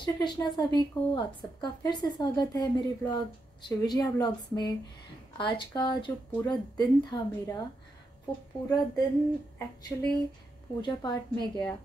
श्री कृष्णा सभी को आप सबका फिर से स्वागत है मेरे ब्लॉग श्री विजया ब्लॉग्स में। आज का जो पूरा दिन था मेरा, वो पूरा दिन एक्चुअली पूजा पाठ में गया।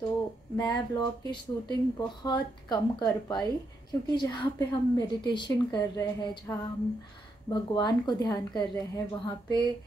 तो मैं ब्लॉग की शूटिंग बहुत कम कर पाई, क्योंकि जहाँ पे हम मेडिटेशन कर रहे हैं, जहाँ हम भगवान को ध्यान कर रहे हैं, वहाँ पे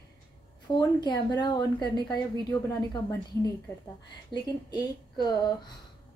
फ़ोन कैमरा ऑन करने का या वीडियो बनाने का मन ही नहीं करता। लेकिन एक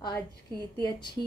आज की इतनी अच्छी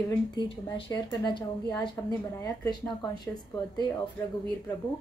इवेंट थी जो मैं शेयर करना चाहूँगी। आज हमने बनाया कृष्णा कॉन्शियस बर्थडे ऑफ़ रघुवीर प्रभु।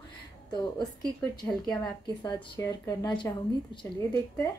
तो उसकी कुछ झलकियाँ मैं आपके साथ शेयर करना चाहूँगी। तो चलिए देखते हैं।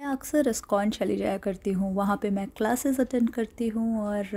मैं अक्सर इस्कॉन चली जाया करती हूँ। वहाँ पे मैं क्लासेस अटेंड करती हूँ और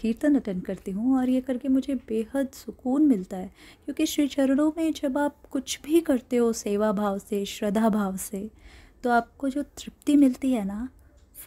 कीर्तन अटेंड करती हूँ और ये करके मुझे बेहद सुकून मिलता है। क्योंकि श्री चरणों में जब आप कुछ भी करते हो सेवा भाव से, श्रद्धा भाव से तो आपको जो तृप्ति मिलती है ना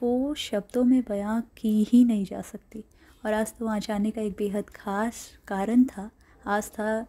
वो शब्दों में बयां की ही नहीं जा सकती। और आज तो वहाँ जाने का एक बेहद ख़ास कारण था। आज था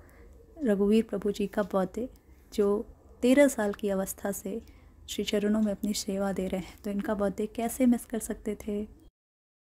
रघुवीर प्रभु जी का बर्थडे, जो तेरह साल की अवस्था से श्री चरणों में अपनी सेवा दे रहे हैं। तो इनका बर्थडे कैसे मिस कर सकते थे?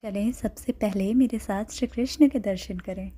चलें, सबसे पहले मेरे साथ श्री कृष्ण के दर्शन करें।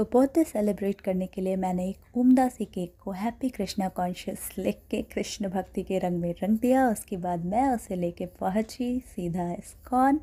तो बर्थडे सेलिब्रेट करने के लिए मैंने एक उमदा सी केक को हैप्पी कृष्णा कॉन्शियस लिख के कृष्ण भक्ति के रंग में रंग दिया। उसके बाद मैं उसे लेके पहुँची सीधा इस्कॉन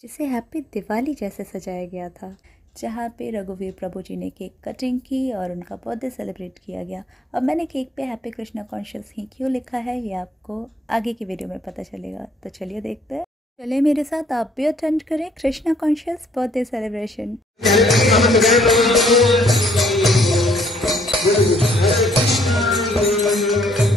जिसे हैप्पी दिवाली जैसे सजाया गया था, जहाँ पे रघुवीर प्रभु जी ने केक कटिंग की और उनका बर्थडे सेलिब्रेट किया गया। अब मैंने केक पे हैप्पी कृष्णा कॉन्शियस ही क्यों लिखा है, ये आपको आगे की वीडियो में पता चलेगा। तो चलिए देखते हैं। चलिए मेरे साथ आप भी अटेंड करें Krishna conscious birthday celebration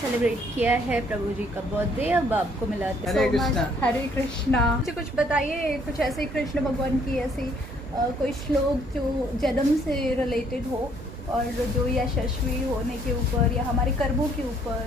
celebrate किया है प्रभु जी का बर्थडे अब आपको मिला हरे कृष्णा। हरे कृष्णा। मुझे कुछ बताइए कुछ ऐसे कृष्ण भगवान की ऐसी कोई श्लोक जो जन्म से रिलेटेड हो और जो यशस्वी होने के ऊपर या हमारे कर्मों के ऊपर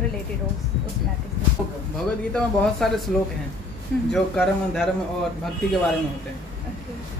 रिलेटेड हो उस मैटर से। भगवत गीता में बहुत सारे श्लोक हैं हम्म। जो कर्म धर्म और भक्ति के बारे में होते हैं।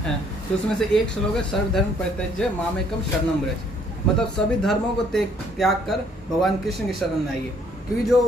हैं। तो उसमें से एक श्लोक है सर्वधर्म परित्यज्य मामेकम शरणम ब्रज मतलब सभी धर्मों को त्याग कर भगवान कृष्ण की शरण में आइए क्योंकि जो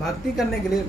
भक्ति करने के लिए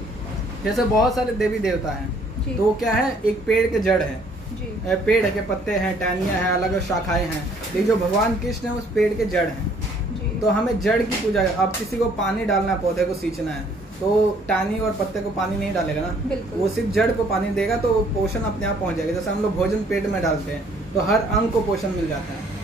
जैसे बहुत सारे देवी देवता हैं तो वो क्या है? एक पेड़ के जड़ है। जी। पेड़ के पत्ते हैं टहनिया हैं अलग अलग शाखाएँ हैं। लेकिन जो भगवान कृष्ण है उस पेड़ के जड़ हैं। तो हमें जड़ की पूजा अब किसी को पानी डालना है पौधे को सींचना है तो टानी और पत्ते को पानी नहीं डालेगा ना? वो सिर्फ़ जड़ को पानी देगा तो पोषण अपने आप पहुँच जाएगा। जैसे हम लोग भोजन पेट में डालते हैं तो हर अंग को पोषण मिल जाता है।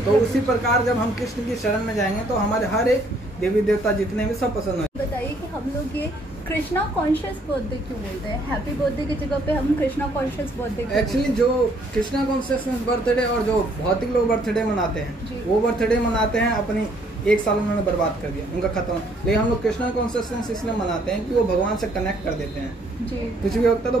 तो उसी प्रकार जब हम कृष्ण की शरण में जाएँगे तो हमारे हर एक देवी देवता जितने भी सब पसंद हो बताइए कि हम लोग ये कृष्णा कॉन्शियस बर्थडे क्यों बोलते हैं? हैप्पी बर्थडे की जगह पे हम कृष्णा कॉन्शियस बर्थडे एक्चुअली जो कृष्णा कॉन्शियसनेस बर्थडे और जो भौतिक लोग बर्थडे मनाते हैं वो बर्थडे मनाते हैं अपनी एक साल उन्होंने बर्बाद कर दिया उनका खत्म। लेकिन हम लोग कृष्णा कॉन्सियसनेस इसलिए मनाते हैं कि वो भगवान से कनेक्ट कर देते हैं। जी। कुछ भी होता है तो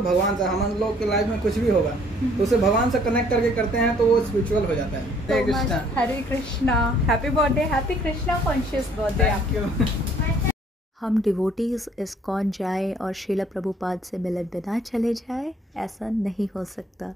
भगवान से हम लोग के लाइफ में कुछ भी होगा तो उसे भगवान से कनेक्ट करके करते हैं तो वो स्पिरिचुअल हो जाता है। Hare Krishna. Hare Krishna happy birthday happy Krishna conscious birthday हम डिवोटीज इस्कॉन जाए और शीला प्रभुपाद से मिले बिना चले जाए ऐसा नहीं हो सकता।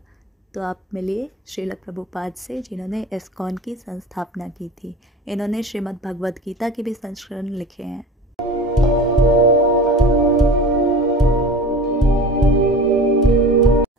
तो आप मिलिए श्रील प्रभुपाद से, जिन्होंने इस्कॉन की संस्थापना की थी। इन्होंने श्रीमद् भगवद गीता के भी संस्करण लिखे हैं।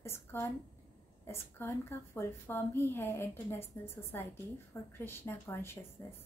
इस्कॉन इस्कॉन का फुल फॉर्म ही है international society for Krishna consciousness.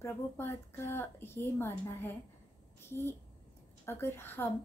Prabhupada का ये मानना है कि अगर हम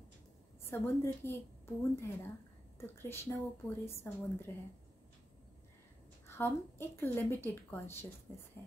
समुद्र की एक बूंद है ना तो कृष्ण वो पूरे समुद्र है। हम एक लिमिटेड कॉन्शियसनेस है,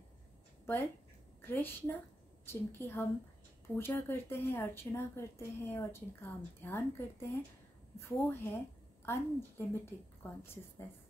पर कृष्ण जिनकी हम पूजा करते हैं, अर्चना करते हैं और जिनका हम ध्यान करते हैं, वो है अनलिमिटेड कॉन्शियसनेस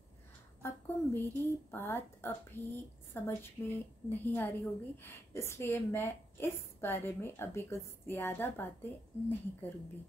आपको मेरी बात अभी समझ में नहीं आ रही होगी, इसलिए मैं इस बारे में अभी कुछ ज़्यादा बातें नहीं करूँगी।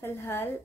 फ़िलहाल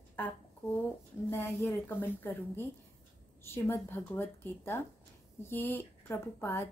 आपको मैं ये रिकमेंड करूँगी, श्रीमद् भगवत गीता। ये प्रभुपाद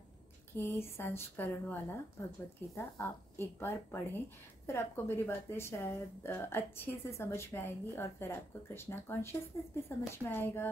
के संस्करण वाला भगवत गीता, आप एक बार पढ़ें, फिर आपको मेरी बातें शायद अच्छे से समझ में आएँगी और फिर आपको कृष्णा कॉन्शियसनेस भी समझ में आएगा।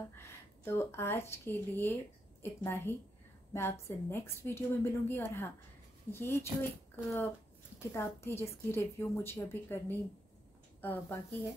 तो आज के लिए इतना ही। मैं आपसे नेक्स्ट वीडियो में मिलूँगी और हाँ ये जो एक किताब थी जिसकी रिव्यू मुझे अभी करनी बाकी है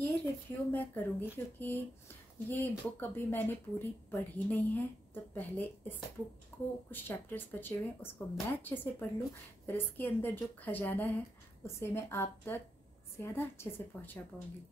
ये रिव्यू मैं करूँगी क्योंकि ये बुक अभी मैंने पूरी पढ़ी नहीं है। तो पहले इस बुक को कुछ चैप्टर्स बचे हुए हैं, उसको मैं अच्छे से पढ़ लूँ, फिर इसके अंदर जो खजाना है, उसे मैं आप तक ज़्यादा अच्छे से पहुँचा पाऊँगी।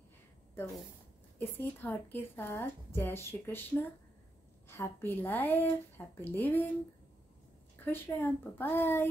तो इसी थॉट के साथ जय Shri Krishna. Happy life happy living खुश रहें बाय